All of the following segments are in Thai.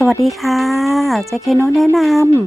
สวัสดีค่ะเจเคโนแนะน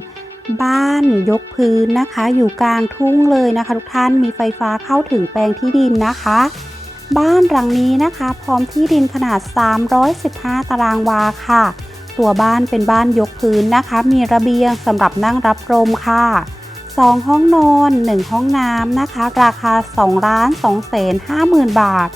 ำบ้านยกพื้นนะคะ อยู่กลางทุ่งเลยนะคะ ทุกท่านมีไฟฟ้าเข้าถึงแปลงที่ดินนะคะ บ้านหลังนี้นะคะ พร้อมที่ดินขนาด 315 ตารางวาค่ะ ตัวบ้านเป็นบ้านยกพื้นนะคะ มีระเบียงสำหรับนั่งรับลมค่ะ 2 ห้องนอน 1 ห้องน้ำนะคะ ราคา2ล้าน2แสน50,000 บาท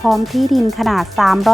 พร้อมที่ดินขนาด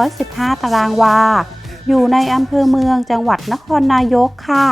315 ตารางวา อยู่ในอำเภอเมืองจังหวัดนครนายกค่ะ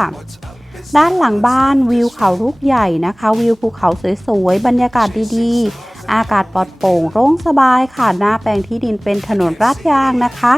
ด้านหลังบ้านวิวเขาลูกใหญ่นะคะ วิวภูเขาสวยๆ บรรยากาศดีๆ อากาศปลอดโปร่งโล่งสบายค่ะ หน้าแปลงที่ดินเป็นถนนราดยางนะคะ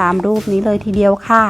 ตามรูปนี้เลยทีเดียวค่ะ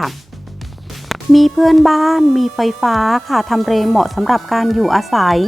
มีเพื่อนบ้าน มีไฟฟ้าค่ะทำเลเหมาะสำหรับการอยู่อาศัย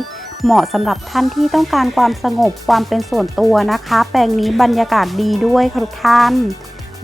เหมาะสำหรับท่านที่ต้องการความสงบความเป็นส่วนตัวนะคะ แปลงนี้บรรยากาศดีด้วยค่ะทุกท่าน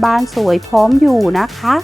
บ้านสวยพร้อมอยู่นะคะ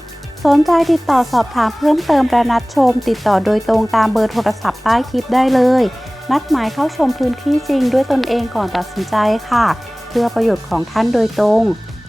สนใจติดต่อสอบถามเพิ่มเติมและนัดชม ติดต่อโดยตรงตามเบอร์โทรศัพท์ใต้คลิปได้เลย นัดหมายเข้าชมพื้นที่จริงด้วยตนเองก่อนตัดสินใจค่ะ เพื่อประโยชน์ของท่านโดยตรง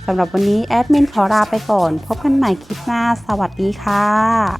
สำหรับวันนี้แอดมินขอลาไปก่อน พบกันใหม่คลิปหน้า สวัสดีค่ะ